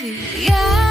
yeah.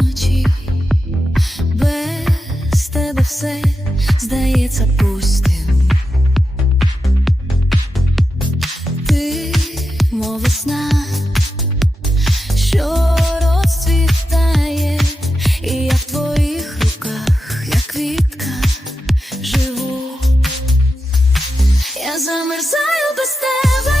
Замерзаю без тебе,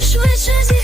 швидше зігрій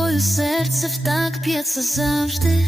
тобою серце в так п'ється завжди.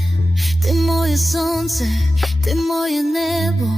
Ти моє сонце, ти моє небо,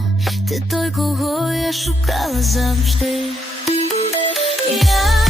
ти той, кого я шукала завжди. Я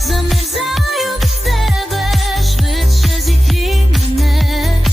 замерзаю без тебе, швидше зігрій мене.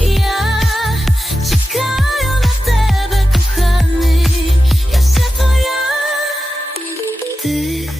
Я чекаю на тебе, коханий, я все твоя. Ти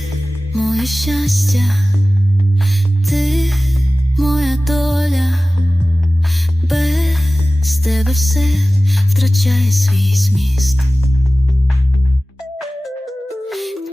моє щастя, без тебе все втрачає свій зміст.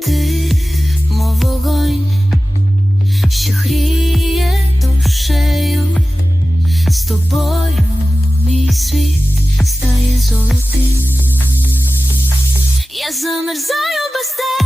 Ти, мов вогонь, що гріє душею, з тобою мій світ стає золотим. Я замерзаю без тебе,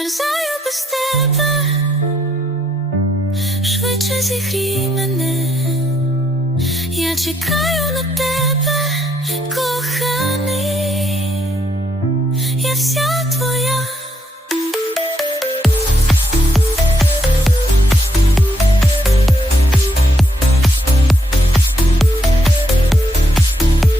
замерзаю без тебе, швидше зігрій мене, я чекаю на тебе,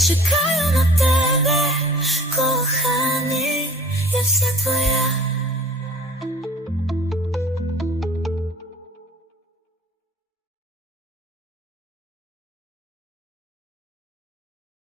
я чекаю